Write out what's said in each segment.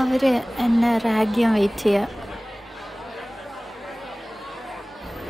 അവർ എന്നെ റാഗ് ചെയ്യാൻ വെയിറ്റ് ചെയ്യുക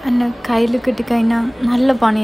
എന്നെ കയ്യിൽ കിട്ടിക്കഴിഞ്ഞാൽ നല്ല പണി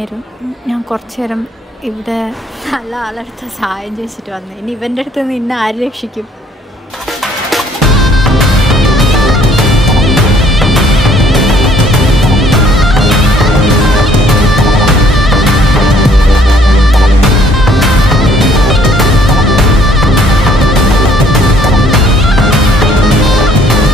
ഞാൻ കുറച്ച് നേരം ഇവിടെ നല്ല ആളടുത്ത് സഹായം ചോദിച്ചിട്ട് വന്നു. ഇനി ഇവന്റെ അടുത്ത് നിന്ന് ഇന്നെ ആര് രക്ഷിക്കും?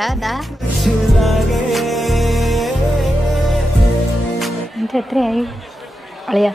ദാ എന്നിട്ട് എത്രയായി? അളിയാ.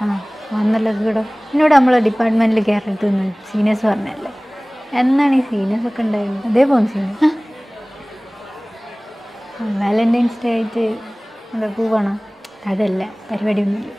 ആ വന്നല്ലോ കൂടോ എന്നോട് നമ്മളെ ഡിപ്പാർട്ട്മെന്റിൽ കയറരുത് എന്ന് സീനിയേഴ്സ് പറഞ്ഞല്ലേ എന്നാണ് ഈ സീനിയേഴ്സ് ഒക്കെ ഉണ്ടായത് അതേ പോകും സീനിയേഴ്സ്. വാലന്റൈൻസ് ഡേ ആയിട്ട് എന്താ പൂവാണോ? അതല്ല പരിപാടിയൊന്നുമില്ല.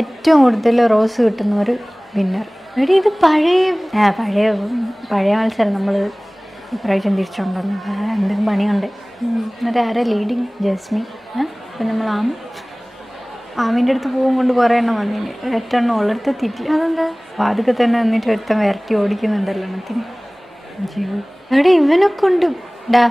ഏറ്റവും കൂടുതൽ റോസ് കിട്ടുന്ന ഒരു വിന്നർ ഇവിടെ ഇത് പഴയ പഴയ പഴയ മത്സരം നമ്മൾ ഇപ്രാവശ്യം തിരിച്ചുകൊണ്ടുവന്നു എന്തെങ്കിലും പണിയുണ്ട്. എന്നിട്ട് ആരാ ലീഡിങ് ജസ്മി ആ അപ്പം നമ്മൾ ആമി. ആമിന്റെ അടുത്ത് പോകും കൊണ്ട് കുറേ എണ്ണം വന്നിന്. ഒരെണ്ണം ഉള്ളടുത്ത് എത്തിയിട്ടില്ല. അതെന്താ? വാതിക്കെ തന്നെ വന്നിട്ട് ഒരുത്തൻ വിരട്ടി ഓടിക്കുന്നുണ്ടല്ലോ എണ്ണത്തിന്. അവിടെ ഇവനൊക്കെ ഉണ്ട്. ഡാ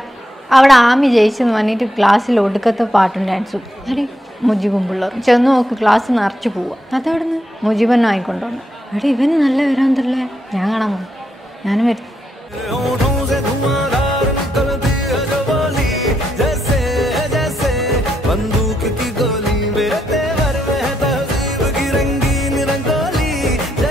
അവിടെ ആമി ജയിച്ചെന്ന് പറഞ്ഞിട്ട് ക്ലാസ്സിൽ ഒടുക്കത്തെ പാട്ടും ഡാൻസും. അടി മുജിബും പിള്ളർ ചെന്ന് നോക്ക് ക്ലാസ് നിറച്ച് പോവാം. അതവിടുന്ന്? മുജിബനും ആയിക്കൊണ്ടുവന്നു അവിടെ ഇവന് നല്ല വരാന്തല്ലേ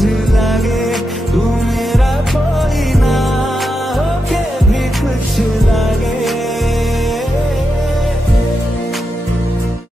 진하게